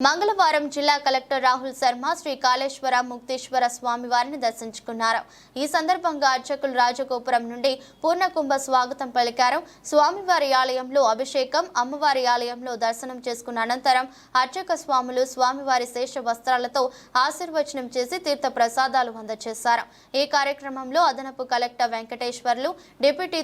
మంగళవారం జిల్లా కలెక్టర్ రాహుల్ శర్మ శ్రీ కాళేశ్వర ముక్తేశ్వర స్వామి వారిని దర్శించుకున్నారు. ఈ సందర్భంగా అర్చకులు రాజగోపురం నుండి పూర్ణకుంభ స్వాగతం పలికారు. స్వామివారి ఆలయంలో అభిషేకం అమ్మవారి ఆలయంలో దర్శనం చేసుకున్న అనంతరం అర్చక స్వాములు స్వామివారి శేష వస్త్రాలతో ఆశీర్వచనం చేసి తీర్థ ప్రసాదాలు అందజేశారు ఈ కార్యక్రమంలో అదనపు కలెక్టర్ వెంకటేశ్వర్లు డిప్యూటీ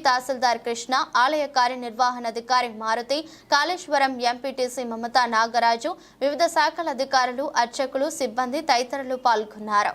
తహసీల్దార్ కృష్ణ ఆలయ కార్యనిర్వహణాధికారి మారుతి కాళేశ్వరం ఎంపీటీసీ మమతా నాగరాజు వివిధ శాఖల అధికారులు అర్చకులు సిబ్బంది తదితరులు పాల్గొన్నారు.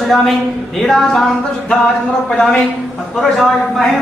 శ్రయామి నీరాశాంత శుద్ధాచంద్రోపయామి తత్పురుషాయ విద్మహే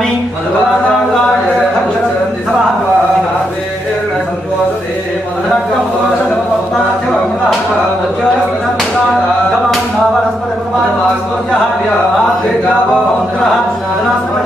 Amin.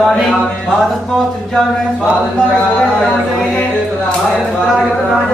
स्वामी माधुस्मो सृजामि स्वादुस्मो सृजामि माधुस्मो सृजामि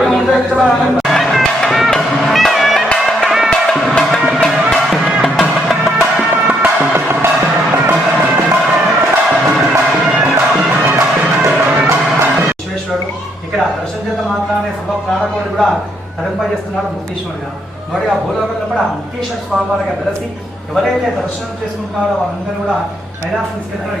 విశ్వేశ్వరుడు. ఇక్కడ దర్శన చేత మాత్రమే సర్వ ప్రాణకోటి కూడా తరింపజేస్తున్నాడు ముక్తీశ్వరుడుగా. మరి ఆ భూలోకంలో కూడా ముక్తేశ్వర స్వామి వారిగా వెలసి ఎవరైతే దర్శనం చేసుకుంటున్నారో వారందరూ కూడా కైలాసం తీసుకెళ్తున్నారు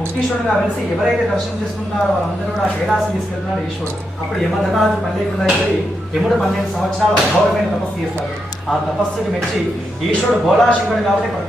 ముక్తీశ్వరుడుగా వెలిసి ఎవరైతే దర్శనం చేసుకుంటున్నారో వాళ్ళందరూ కూడా కైలాసం తీసుకెళ్తున్నాడు ఈశ్వరుడు. అప్పుడు యమధరాజు పల్లెకుండా వెళ్ళి యముడు పన్నెండు సంవత్సరాలు ఘోరమైన తపస్సు చేస్తాడు ఆ తపస్సుకి మెచ్చి ఈశ్వరుడు భోళాశివుడు కాబట్టి